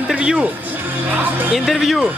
інтерв'ю. Інтерв'ю.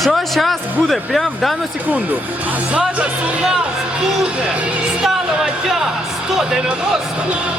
Що зараз буде прямо в дану секунду? А зараз у нас буде станова тяга 190.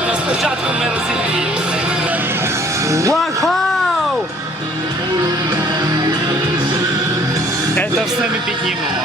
На спочатку ми розігріємо. Вау! Це все ми піднімемо.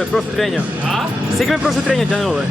тягнули? прошу треню? А? Скільки ви прошу треню тягнули?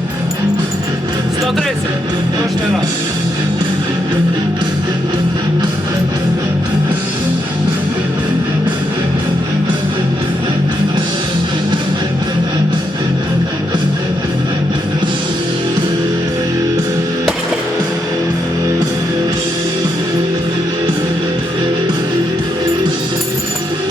130. Кожний раз.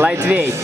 Lightweight.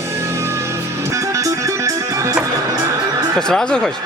Що, сразу хочеш?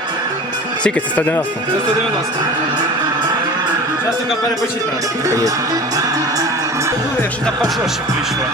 Скільки це 190? Це 190. Зараз тільки перепочити треба. Поїдь. Ну, якщо там пожорстче вийшло.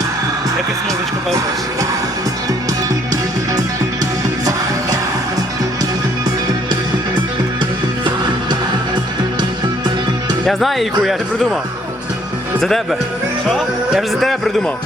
Якась музичка пожорстче. Я знаю, яку, я вже придумав. За тебе. Що? Я вже за тебе придумав.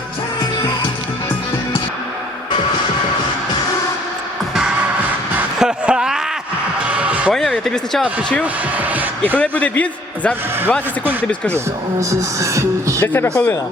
Поняв? Я тобі спочатку включив. І коли буде біт, за 20 секунд я тобі скажу. В тебе хвилина?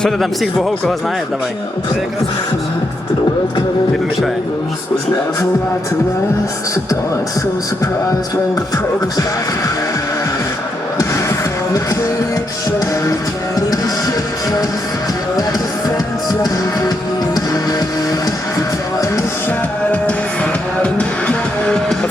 Що ти там всіх богов, кого знаєш, давай. Не помішає. was never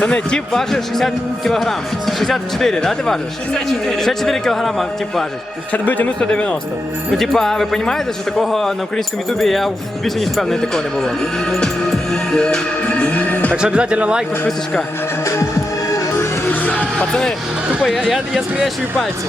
Пацани, тіп важить 60 кілограм. 64, да, ти важиш? 64. 64 кілограма тип важить. Ще буде тягнути 190. Ну, типа, ви розумієте, що такого на українському ютубі я більше ніж впевнений, такого не було. Так що обов'язково лайк, підписочка. Пацани, тупо я, я, я скрещую пальці.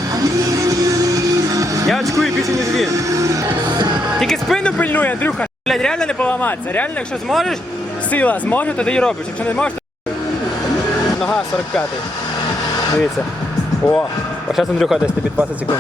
Я очкую більше, ніж він. Тільки спину пильнуй, Андрюха. Блядь, реально не поламатися. Реально, якщо зможеш, сила зможе, тоді і робиш. Якщо не зможеш, то Нога 45-й. Дивіться. О, а зараз Андрюха дасть тобі 20 секунд.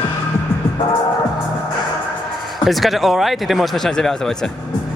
Якщо скаже alright, і ти можеш почати зав'язуватися.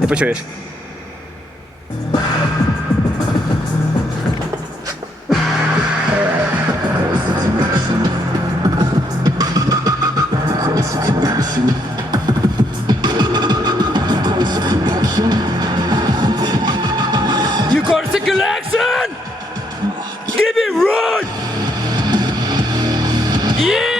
Ти почуєш. You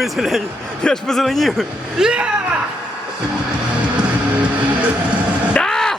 виселять. Я ж позеленів. Да!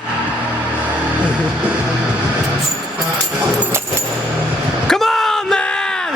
Come on, man!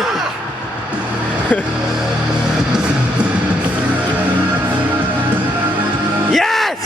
Yes!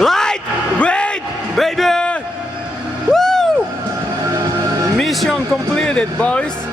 Light, weight, baby! Woo! Mission completed, boys!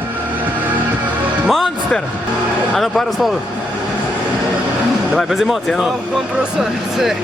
Монстр! А ну пару слов. Давай, без емоцій, а ну. Вам, просто це.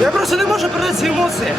Я просто не можу передати ці емоції.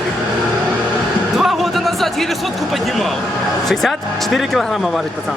Два роки назад еле сотку піднімав. 64 кілограма важить пацан.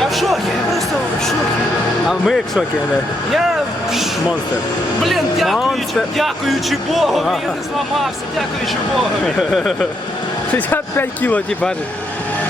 Я в шокі, я просто в шокі. А ми в шокі, де? Я в ш- Монстр. блін, дякуючи, Монстр. дякуючи Богові, я не зламався, дякуючи Богові. 65 кіло, ті важить.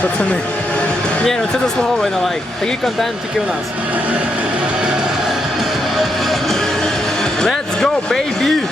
Пацани. Ні, ну це заслуговує на лайк. Такий контент тільки у нас. Let's go, baby!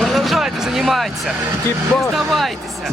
Продовжайте, займайтеся. Keep Не здавайтеся.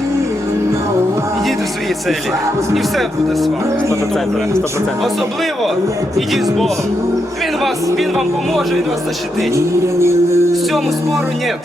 Ідіть до своєї цілі. І все буде з вами. 100%, 100%. Особливо ідіть з Богом. Він вас, він вам поможе, він вас защитить. В цьому спору нет.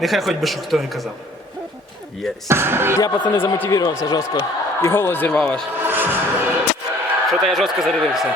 Нехай хоч би що хто не казав. Yes. Я пацани замотивувався жорстко. І голос зірвав аж. Що то я жорстко зарядився.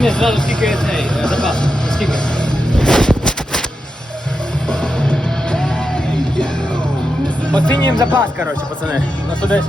Ні, зразу скільки цей е, запас. Скільки? Оцінюємо запас, коротше, пацани. На 110.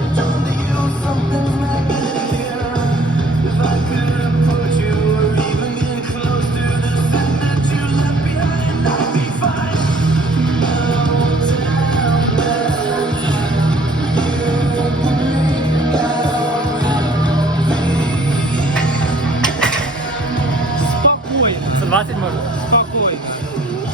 Спокойно, 120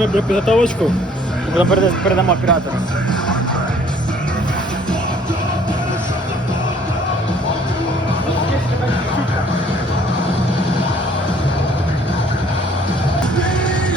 А, ну підготовочку. Потім передамо оператору.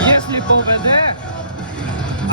Якщо поведе,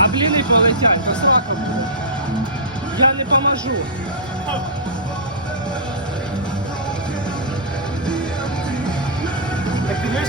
а бліни полетять, то сраку. Я не поможу.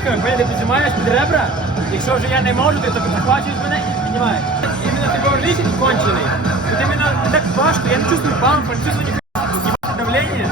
Так мишками, коли ти піднімаєш під ребра, якщо вже я не можу, ти тобі захвачуєш мене і піднімаєш. Іменно ти поверлічить кончений. Тут іменно так важко, я не чувствую пампа, не чувствую ніхуя давлення.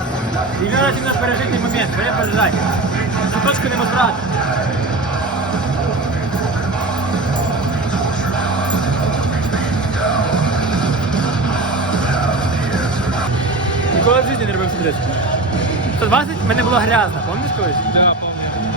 І мені треба іменно пережити момент, время пережати. Цю точку не возврата. Ніколи в житті не робив стрічку. 120 в мене було грязно, пам'ятаєш колись? Да, помню.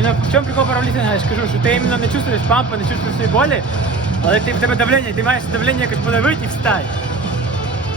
Іменно в чому прикол паралітинга, я скажу, кажу, що ти іменно не чувствуєш пампа, не чувствуєш своей болі, але ти в тебе давлення, ти маєш давлення якось подавити і встать.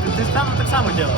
Ти, ти сам так само робив.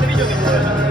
Це відео не було.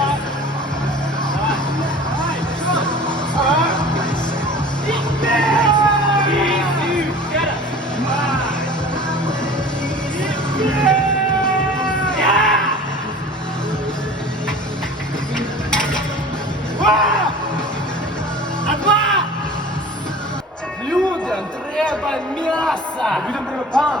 Людям треба м'яса! Людям треба пан!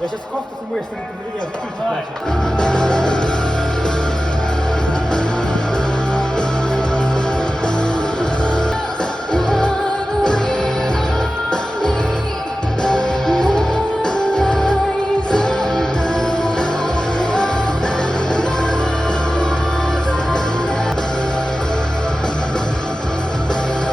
Я сейчас кофту суму, я не подивляю.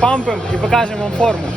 Попампимо і покажемо вам форму.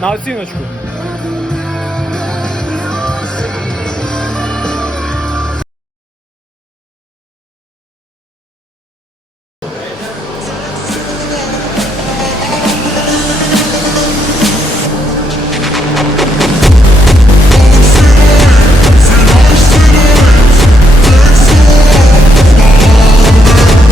На оціночку.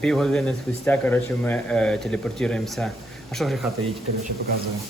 Півгодини спустя, коротше, ми е, телепортуємося. А що гріха таїть, коротше, показував?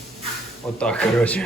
Отак, коротше.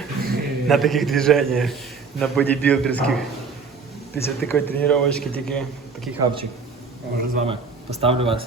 На таких движеннях, на бодібілдерських. Після такої тренувачки тільки такий хавчик. Може з вами поставлю вас.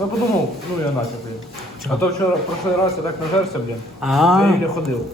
Я подумав, ну я наче, блін. А то вчора, прошлий раз я так нажерся, блін. А. Я еле ходив.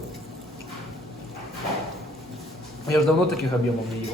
Я ж давно таких об'ємів не їв.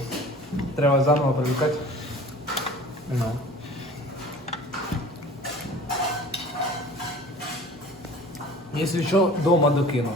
Треба заново привикати. Ну. Якщо що, дома докину.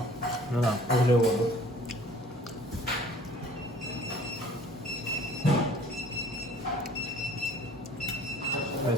Ну да. Углеводу.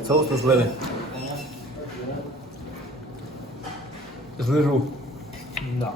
Соус розлили. Злижу. Да.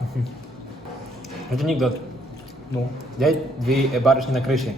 Це анекдот. Ну. Сидять дві баришні на криші.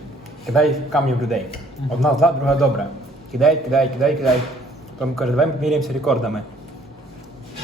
Кидають камні в людей. Одна зла, друга добра. Кидають, кидають, кидають, кидають. Потім каже, давай поміряємося рекордами.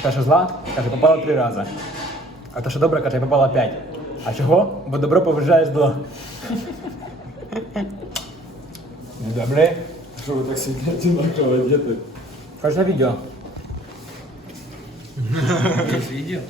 Та, що зла, каже, попала три рази. А та, що добра, каже, попала п'ять. А чого? Бо добро поважає зло. Ну, Добре. Що ви так сидите одинаково одети? Хоч на відео. Видео?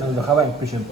Ну, Захаваємо, включимо.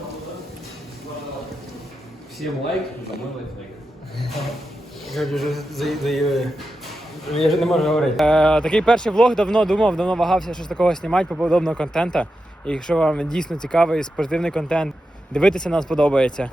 Всім лайк, за мой лайфхак. Я вже не можу говорити. Е, такий перший влог давно думав, давно вагався щось такого знімати по подобного контенту. І якщо вам дійсно цікавий спортивний контент, дивитися нам сподобається,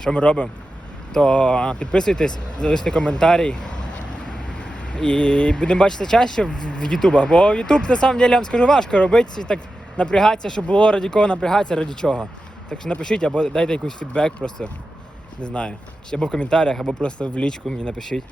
що ми робимо, то підписуйтесь, залиште коментарі. І будемо бачити чаще в Ютубах. Бо Ютуб на самом деле я вам скажу важко робити, так напрягатися, щоб було раді кого напрягатися, раді чого. Так що напишіть або дайте якийсь фідбек просто. Не знаю. Або в коментарях, або просто в лічку мені напишіть.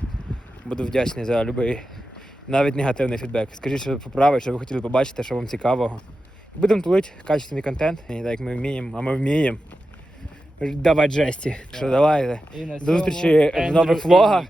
Буду вдячний за будь-який, навіть негативний фідбек. Скажіть, що поправить, що ви хотіли побачити, що вам цікавого. Будемо тулити качественний контент, і так як ми вміємо, а ми вміємо. Давати жесті. Що давайте. До зустрічі в нових влогах.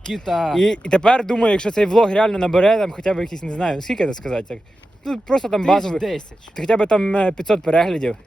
І, і тепер думаю, якщо цей влог реально набере там хоча б якісь, не знаю, ну скільки це сказати, так. Ну просто там базовий. 10. Хоча б там е, 500 переглядів.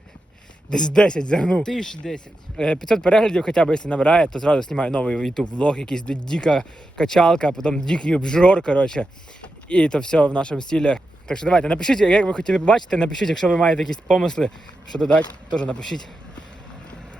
Десь 10 загнув. Тисяч 10. Е, 500 переглядів хоча б, якщо набирає, то зразу знімаю новий YouTube влог, якийсь дика качалка, потім дикий обжор, коротше. І то все в нашому стилі. Так що давайте, напишіть, як ви хотіли побачити, напишіть, якщо ви маєте якісь помисли, що додати, теж напишіть.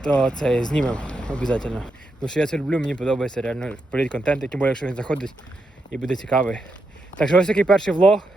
То це знімемо обов'язково. Тому що я це люблю, мені подобається реально політ контент, тим більше, якщо він заходить і буде цікавий. Так що ось такий перший влог.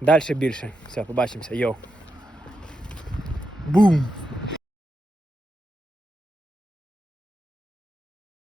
Далі більше. Все, побачимося. Йоу. Boom.